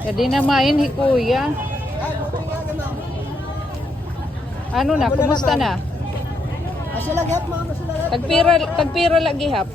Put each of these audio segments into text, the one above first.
Kadi na main hi kuya. Na. Ano na, na kumusta na? Asa lang hap ma'am, asa lang hap. Tagpira, tagpira lagi hap.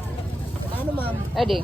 Ano ma'am? Adi,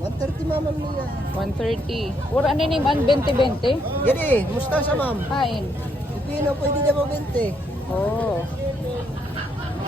130 ma'am niya. 130. Ura ni man 20-20. Gani, musta sa ma'am? Kain. Pipino, pwede niya mo 20. Oh.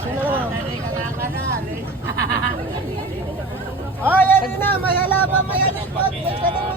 Sino na ma'am? Ay, yan na, may halaman, may halipot. May tanong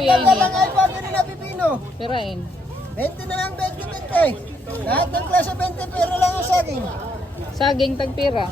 yan na. Lang ay pag na pipino. Pirain. 20 na lang, 20, 20. Lahat ng klase 20, pero lang ang saging. Saging tagpira.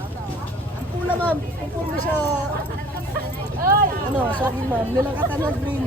Ang pula ma'am, kumpuni sa... Ano, saging ma'am, nilakatan ng green.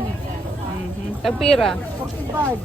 Mhm. Tagpira. 45,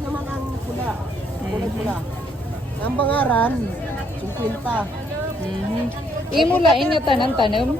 50 naman ang pula. Kulay pula. Ang bangaran, 50. Mhm. Imo lain nga tanan tanem.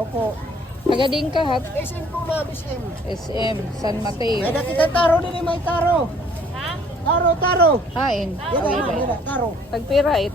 Opo. Tagading ka hat. SM po ma'am, SM. SM San Mateo. May nakita taro din, may taro. Taro, taro. Kain. Yan na, ma'am, yan na, taro. Tagpira it.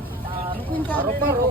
Taro, taro.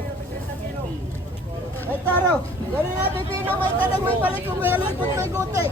May taro. Yan na, pipino, may tanong, may balik, may halipot, may gutik.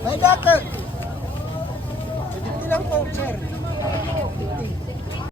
May data. Hindi lang po, sir.